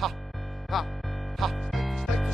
Ha, ha, ha.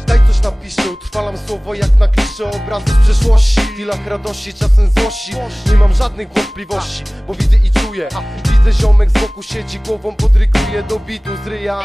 Daj coś, napiszę, utrwalam słowo jak na klisze Obrazy z przeszłości, chwilach radości, czasem złości. Nie mam żadnych wątpliwości, bo widzę i czuję. Widzę ziomek z boku siedzi, głową podryguje do bitu z ryja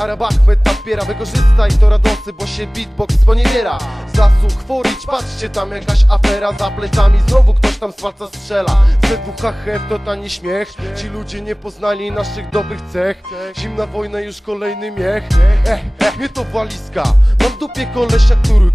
Arab Ahmed napiera, wykorzystaj to radosy, bo się beatbox sponiewiera Zasłuch chworić, patrzcie tam jakaś afera Za plecami. Znowu ktoś tam z palca strzela. Ze dwóch HF to tani śmiech. Ci ludzie nie poznali naszych dobrych cech. Zimna wojna już kolejny miech. Eh, eh, mnie to walizka. Mam w dupie kolesia, który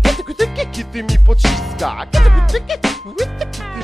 Kiedy, mi pociska. Kiedy,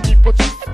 mi pociska.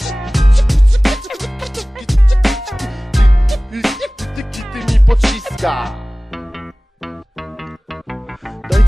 Kiedy mi pociska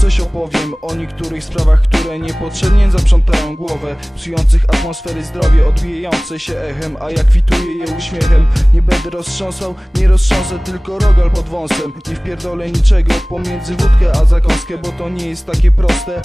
coś opowiem o niektórych sprawach, które niepotrzebnie zaprzątają głowę Psujących atmosfery zdrowie, odbijające się echem A ja kwituję je uśmiechem. Nie będę roztrząsał, nie roztrząsę tylko rogal pod wąsem. Nie wpierdolę niczego pomiędzy wódkę a zakąskę Bo to nie jest takie proste.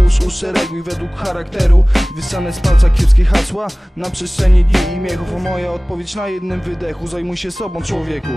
Ułóż, uszereguj według charakteru Wysane z palca kiepskie hasła. Na przestrzeni dni i miechów A moja odpowiedź na jednym wydechu. Zajmuj się sobą człowieku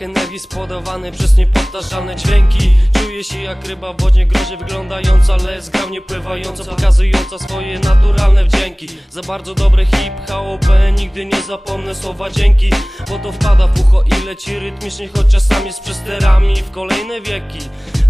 przypływach energii przez niepowtarzalne dźwięki. Czuję się jak ryba w wodzie grozie wyglądająca Ale zgrabnie pływająca, pokazująca swoje naturalne wdzięki. Za bardzo dobre hip HOP, nigdy nie zapomnę słowa dzięki Bo to wpada w ucho i leci rytmicznie Choć czasami z przesterami w kolejne wieki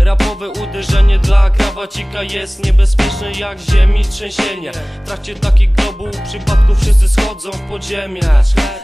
Rapowe uderzenie dla krawacika jest niebezpieczne jak ziemi trzęsienie. W trakcie takich grobu przypadków wszyscy schodzą w podziemie.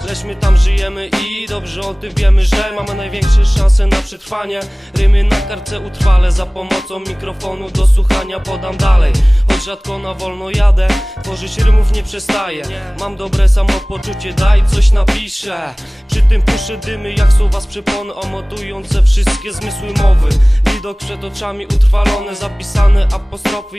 Lecz my tam żyjemy i dobrze o tym wiemy, że mamy największe szanse na przetrwanie. Rymy na kartce utrwale za pomocą mikrofonu do słuchania podam dalej. Choć rzadko na wolno jadę, tworzyć rymów nie przestaję Mam dobre samopoczucie, daj coś napiszę. Przy tym puszę dymy jak słowa z przepony omotujące wszystkie zmysły mowy. Widok przed oczami utrwalone, zapisane apostrofy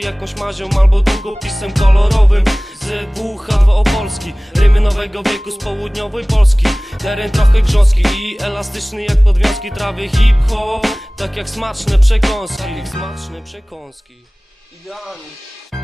jakąś mazią albo długopisem kolorowym. Z WH2 Opolski, rymy nowego wieku z południowej Polski. Teren trochę grząski i elastyczny jak podwiązki trawy hip-hop. Tak jak smaczne przekąski. Tak jak smaczne przekąski. Idealnie